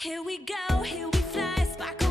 Here we go, here we fly, sparkle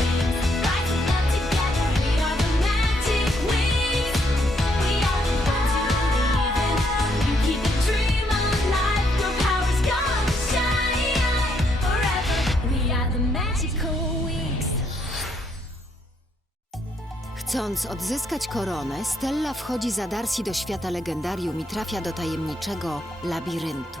Chcąc odzyskać koronę, Stella wchodzi za Darcy do świata legendarium i trafia do tajemniczego labiryntu.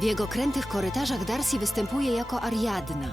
W jego krętych korytarzach Darcy występuje jako Ariadna.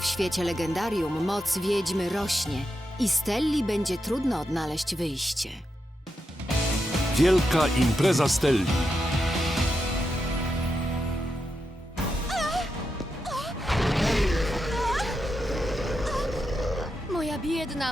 W świecie legendarium moc wiedźmy rośnie i Stelli będzie trudno odnaleźć wyjście. Wielka impreza Stelli.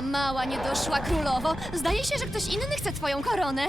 Mała, niedoszła królowo. Zdaje się, że ktoś inny chce twoją koronę.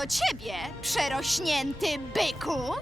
Do ciebie, przerośnięty byku?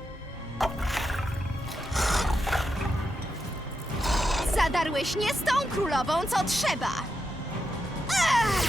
Zadarłeś nie z tą królową, co trzeba. Ach!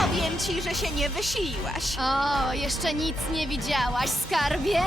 Powiem ci, że się nie wysiliłaś. O, jeszcze nic nie widziałaś, skarbie.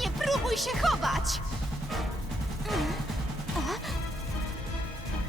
Nie próbuj się chować.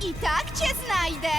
I tak cię znajdę.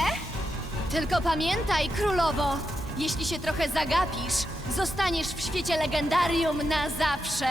Tylko pamiętaj, królowo, jeśli się trochę zagapisz, zostaniesz w świecie legendarium na zawsze.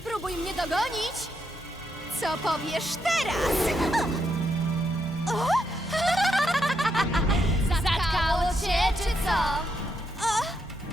Spróbuj mnie dogonić. Co powiesz teraz?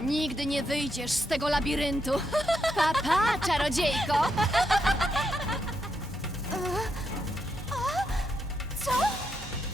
Nigdy nie wyjdziesz z tego labiryntu. Papa, czarodziejko. Co?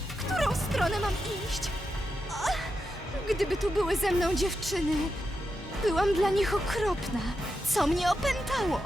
W którą stronę mam iść? Gdyby tu były ze mną dziewczyny, byłam dla nich okropna. Co mnie opętało?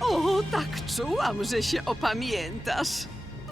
O, tak czułam, że się opamiętasz.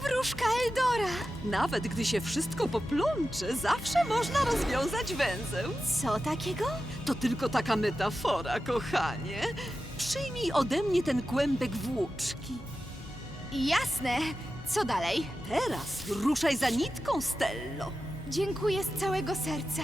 Wróżka Eldora! Nawet gdy się wszystko poplącze, zawsze można rozwiązać węzeł. Co takiego? To tylko taka metafora, kochanie. Przyjmij ode mnie ten kłębek włóczki. Jasne. Co dalej? Teraz ruszaj za nitką, Stello. Dziękuję z całego serca.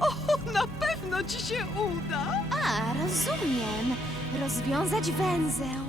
O, na pewno ci się uda. A, rozumiem. Rozwiązać węzeł.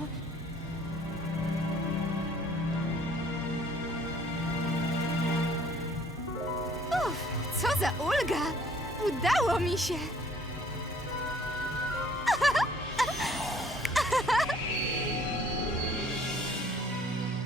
Udało mi się!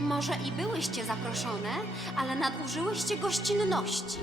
Może i byłyście zaproszone, ale nadużyłyście gościnności.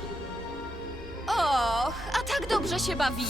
Och, a tak dobrze się bawimy.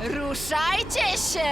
Ruszajcie się!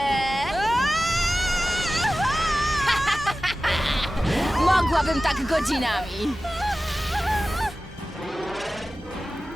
Mogłabym tak godzinami.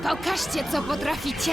Pokażcie, co potraficie.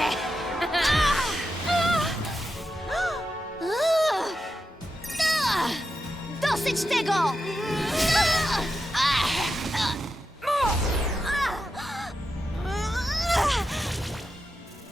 Dosyć tego!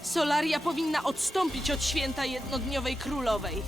Solaria powinna odstąpić od święta jednodniowej królowej.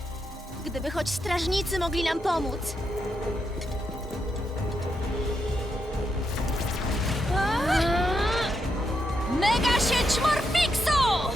Gdyby choć strażnicy mogli nam pomóc. Mega sieć Morfixu!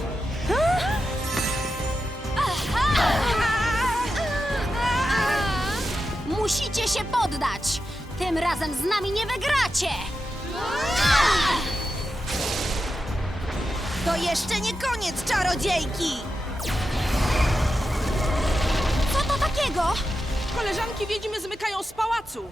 Musicie się poddać! Tym razem z nami nie wygracie! To jeszcze nie koniec, czarodziejki! Co to takiego? Koleżanki wiedźmy zmykają z pałacu.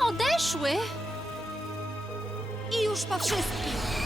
Odeszły? I już po wszystkim.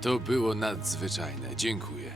To było nadzwyczajne. Dziękuję.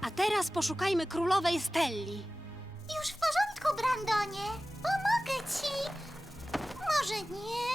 A teraz poszukajmy królowej Stelli. Już w porządku, Brandonie. Pomogę ci. Może nie?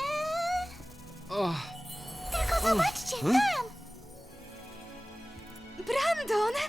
Tylko zobaczcie, tam! Brandon!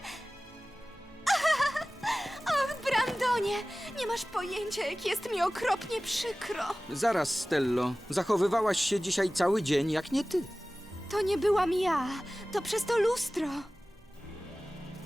Och, Brandonie! Nie masz pojęcia, jak jest mi okropnie przykro. Zaraz, Stello. Zachowywałaś się dzisiaj cały dzień, jak nie ty. To nie byłam ja. To przez to lustro.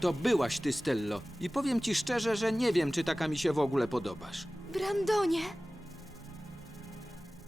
To byłaś ty, Stello. I powiem ci szczerze, że nie wiem, czy taka mi się w ogóle podobasz. Brandonie.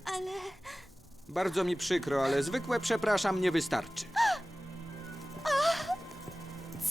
Ale Bardzo mi przykro, ale zwykłe przepraszam nie wystarczy.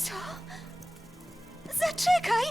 co? Zaczekaj!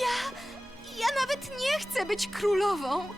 Ja. Ja nawet nie chcę być królową.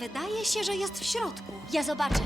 Wydaje się, że jest w środku. Ja zobaczę.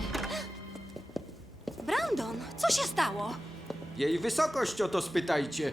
Brandon, co się stało? Jej wysokość o to spytajcie.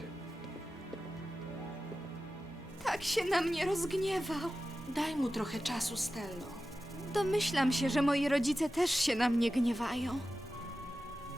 Tak się na mnie rozgniewał. Daj mu trochę czasu, Stello. Domyślam się, że moi rodzice też się na mnie gniewają.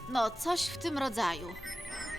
No, coś w tym rodzaju.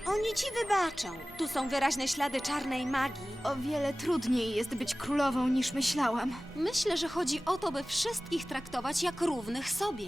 Oni ci wybaczą. Tu są wyraźne ślady czarnej magii. O wiele trudniej jest być królową niż myślałam. Myślę, że chodzi o to, by wszystkich traktować jak równych sobie.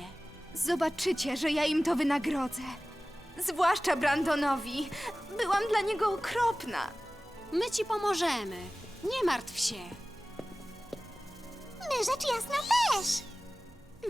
Zobaczycie, że ja im to wynagrodzę. Zwłaszcza Brandonowi. Byłam dla niego okropna. My ci pomożemy. Nie martw się. My rzecz jasna też.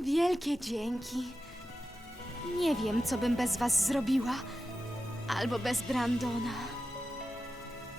Wielkie dzięki. Nie wiem, co bym bez was zrobiła. Albo bez Brandona.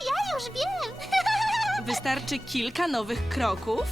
Ja już wiem. Wystarczy kilka nowych kroków.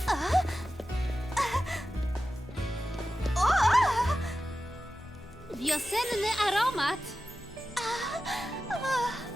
Wiosenny aromat.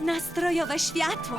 Nastrojowe światło.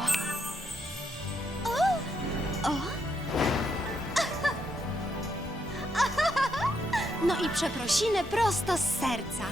No i przeprosiny prosto z serca.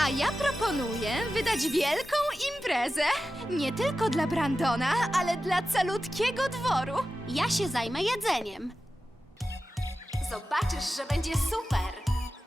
A ja proponuję wydać wielką imprezę. Nie tylko dla Brandona, ale dla calutkiego dworu. Ja się zajmę jedzeniem. Zobaczysz, że będzie super.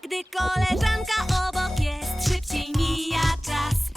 Gdy koleżanka obok jest, szybciej mija czas.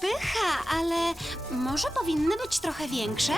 Pycha, ale może powinny być trochę większe?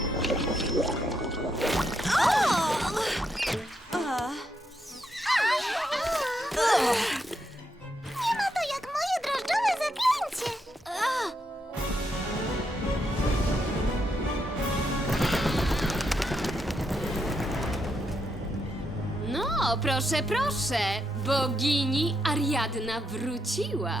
O, proszę, proszę! Bogini Ariadna wróciła.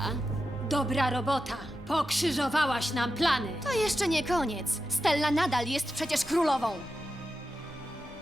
Dobra robota. Pokrzyżowałaś nam plany. To jeszcze nie koniec. Stella nadal jest przecież królową.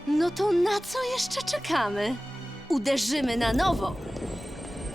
No to na co jeszcze czekamy? Uderzymy na nowo.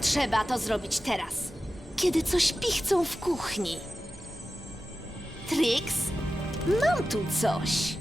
Trzeba to zrobić teraz, kiedy coś pichcą w kuchni. Trix, mam tu coś.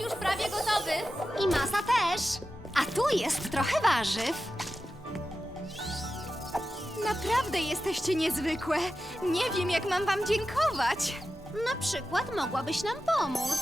Sos już prawie gotowy. I masa też. A tu jest trochę warzyw. Naprawdę jesteście niezwykłe. Nie wiem, jak mam wam dziękować. Na przykład mogłabyś nam pomóc.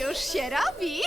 Już się robi.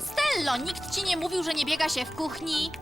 Stello, nikt ci nie mówił, że nie biega się w kuchni.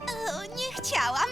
O, nie chciałam.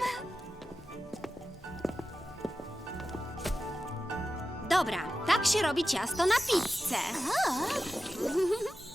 Dobra, tak się robi ciasto na pizzę.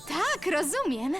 Tak, rozumiem.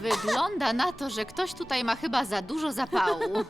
Wygląda na to, że ktoś tutaj ma chyba za dużo zapału.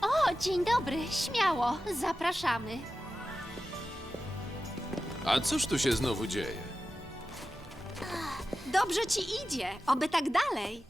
O, dzień dobry, śmiało, zapraszamy. A cóż tu się znowu dzieje? Dobrze ci idzie, oby tak dalej.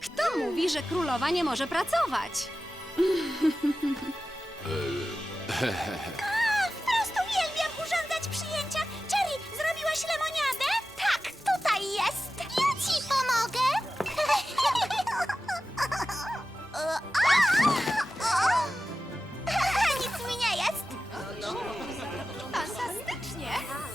Kto mówi, że królowa nie może pracować?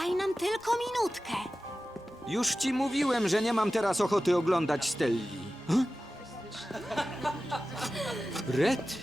Daj nam tylko minutkę. Już ci mówiłem, że nie mam teraz ochoty oglądać Stelli. Hm? Rety.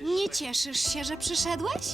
Nie cieszysz się, że przyszedłeś?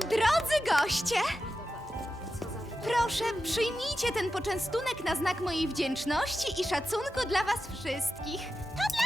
Drodzy goście! Proszę, przyjmijcie ten poczęstunek na znak mojej wdzięczności i szacunku dla was wszystkich. To dla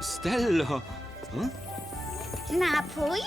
Stello. Napój?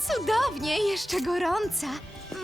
Cudownie, jeszcze gorąca.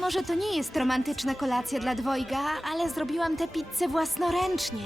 Może to nie jest romantyczna kolacja dla dwojga, ale zrobiłam tę pizzę własnoręcznie.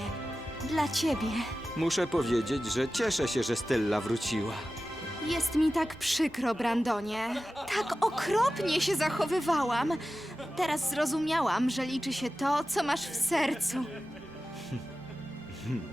Dla ciebie. Muszę powiedzieć, że cieszę się, że Stella wróciła. Jest mi tak przykro, Brandonie. Tak okropnie się zachowywałam. Teraz zrozumiałam, że liczy się to, co masz w sercu.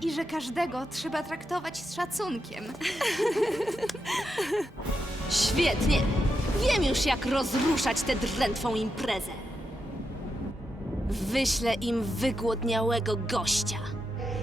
I że każdego trzeba traktować z szacunkiem. Świetnie. Wiem już, jak rozruszać tę drętwą imprezę. Wyślę im wygłodniałego gościa.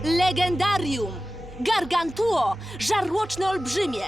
Legendarium! Gargantuo! Żarłoczne olbrzymie!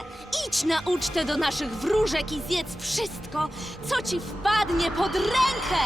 Idź na ucztę do naszych wróżek i zjedz wszystko, co ci wpadnie pod rękę!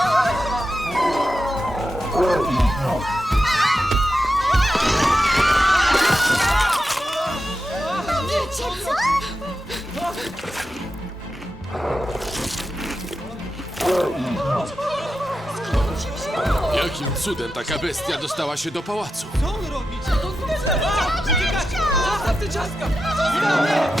bestia dostała się do pałacu. Co wy robicie? To górze! Uciekajcie! Zostaw te ciastka! Zostaw!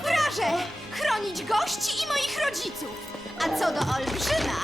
Strażę! Chronić gości i moich rodziców! A co do olbrzyma...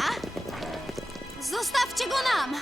Zostawcie go nam!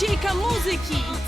dica música.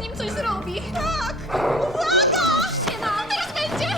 Z nim coś zrobi. Tak! Uwaga! Się na teraz będzie!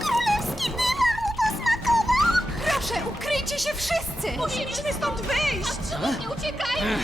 Królewski dywan mu posmakował! Proszę, ukryjcie się wszyscy! Musieliśmy stąd wyjść! Absolutnie uciekajmy!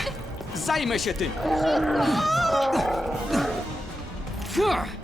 Zajmę się tym! Promień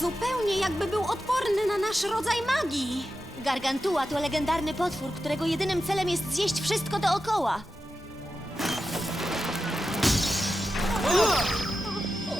Zupełnie jakby był odporny na nasz rodzaj magii. Gargantua to legendarny potwór, którego jedynym celem jest zjeść wszystko dookoła.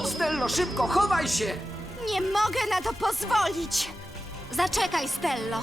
Stello, szybko, chowaj się! Nie mogę na to pozwolić! Zaczekaj, Stello.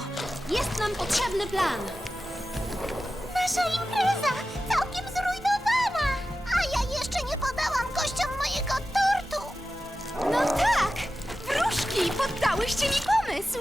Jest nam potrzebny plan. Nasza impreza Poddałyście mi pomysł!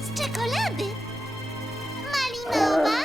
Z czekolady! Malinowa!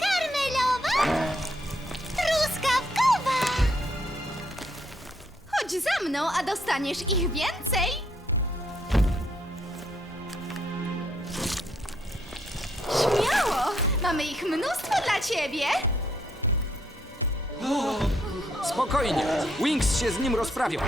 Karmelowa! Truskawkowa! Chodź za mną, a dostaniesz ich więcej! Śmiało! Mamy ich mnóstwo dla ciebie! Spokojnie, Wings się z nim rozprawią.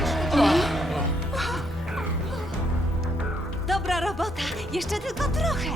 Dobra robota, jeszcze tylko trochę.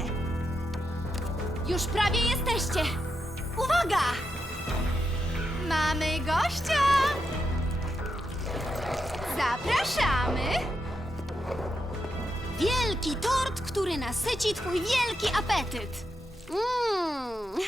Już prawie jesteście. Uwaga! Mamy gościa! Zapraszamy! Wielki tort, który nasyci twój wielki apetyt. Mmm!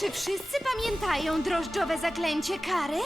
Czy wszyscy pamiętają drożdżowe zaklęcie kary?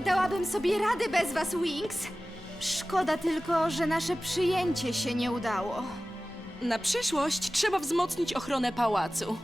Nie dałabym sobie rady bez was, Wings. Szkoda tylko, że nasze przyjęcie się nie udało. Na przyszłość trzeba wzmocnić ochronę pałacu.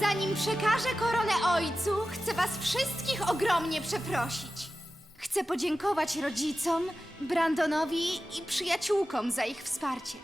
Zanim przekażę koronę ojcu, chcę was wszystkich ogromnie przeprosić. Chcę podziękować rodzicom, Brandonowi i przyjaciółkom za ich wsparcie.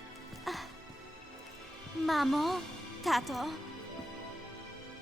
Mamo, tato,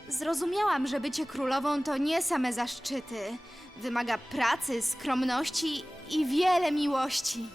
zrozumiałam, że bycie królową to nie same zaszczyty. Wymaga pracy, skromności i wiele miłości.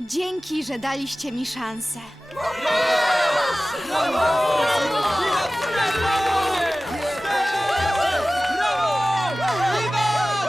Dzięki, że daliście mi szansę.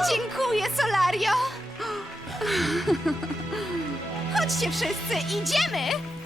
Dziękuję, Solario! Chodźcie wszyscy, idziemy!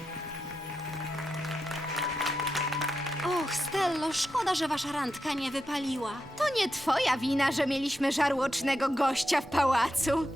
Och, Stello, szkoda, że wasza randka nie wypaliła. To nie twoja wina, że mieliśmy żarłocznego gościa w pałacu.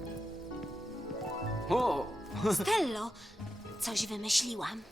O, Stello, coś wymyśliłam.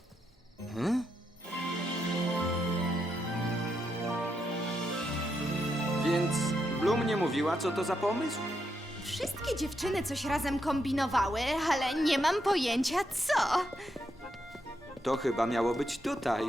Więc Bloom nie mówiła, co to za pomysł? Wszystkie dziewczyny coś razem kombinowały, ale nie mam pojęcia co. To chyba miało być tutaj.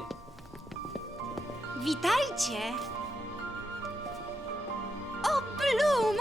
Witajcie! O, Bloom!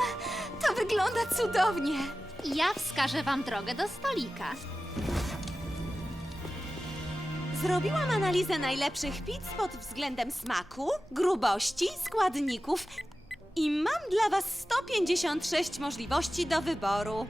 To wygląda cudownie. Ja wskażę wam drogę do stolika. Zrobiłam analizę najlepszych pizz pod względem smaku, grubości, składników i mam dla Was 156 możliwości do wyboru.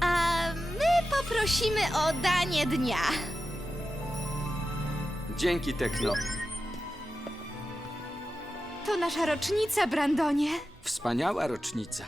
A my poprosimy o danie dnia. Dzięki, Tekno. To nasza rocznica, Brandonie. Wspaniała rocznica.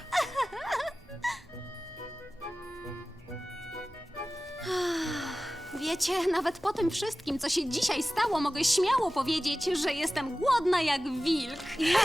Wiecie, nawet po tym wszystkim, co się dzisiaj stało, mogę śmiało powiedzieć, że jestem głodna jak wilk. Ja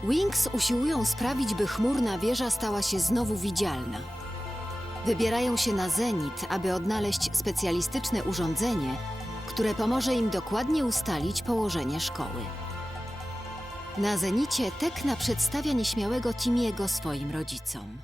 Wings usiłują sprawić, by chmurna wieża stała się znowu widzialna. Wybierają się na zenit, aby odnaleźć specjalistyczne urządzenie, które pomoże im dokładnie ustalić położenie szkoły. Na zenicie Tekna przedstawia nieśmiałego Timiego swoim rodzicom.